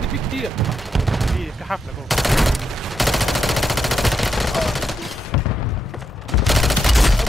عندي فيه كتير. في في حفلة جوه.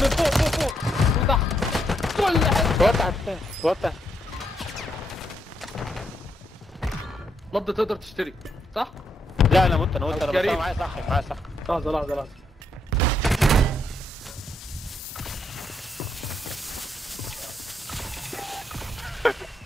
من فوق فوق فوق. وتحت كل حتة توتع توتع نبض تقدر تشتري صح؟ لا أنا مت أنا مت أنا معايا صح معايا صح. لحظة لحظة لحظة.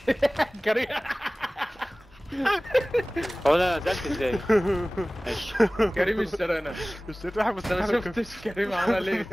كريم. هو أنا نزلت إزاي؟ ماشي. كريم اشترانا اشتريت واحد بس انت ما شفتش كريم عمل إيه.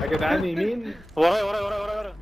يا جدعان يمين. ورايا ورايا ورايا ورايا ورايا.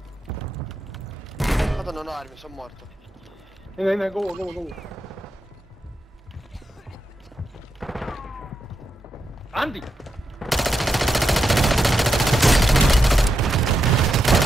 هذا أنا عارف عشان مارته هنا هنا جوه جوه جوه. عندي.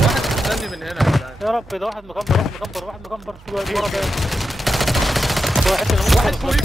واحد مستني من هنا يا جدعان. يا رب ده واحد مكمبر واحد مكمبر واحد مكمبر في ورا ده واحد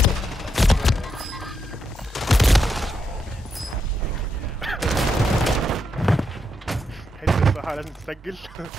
الصراحه لازم تسجل.